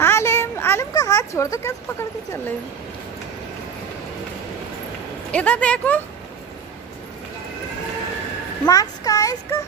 हाथ छोड़ दो कैसे पकड़ के चल रहे हो? इधर देखो। मार्क्स कहाँ है इसका?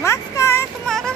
मार्क्स कहाँ है तुम्हारा?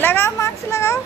लगाओ मार्क्स लगाओ।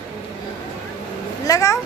लगाओ।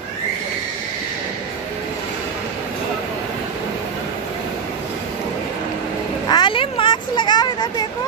आलिम मार्क्स लगाओ इधर देखो।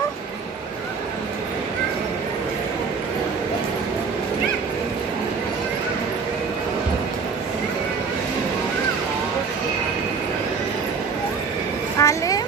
आलिम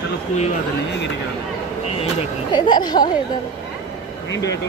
चलो कोई बात नहीं है गिर जाना यहीं रख लो इधर। आओ इधर यहीं बैठो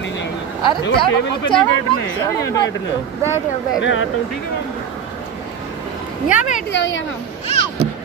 नहीं जाऊँगा। अरे टेबल पे नहीं बैठना है चलो यहीं बैठना है। बैठो मैं आता हूँ ठीक है मैम यहाँ बैठ जाओ यहाँ।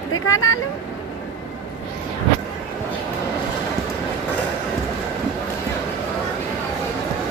दिखाना आलू।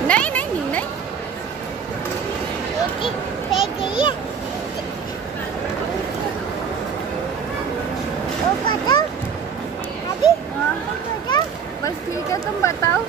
नहीं नहीं नहीं हाँ। बस ठीक है, तुम बताओ।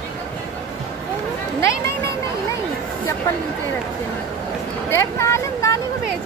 नहीं नहीं नहीं नहीं नहीं, चप्पल नीचे रखते हैं। देखना आलिम नाली को नाली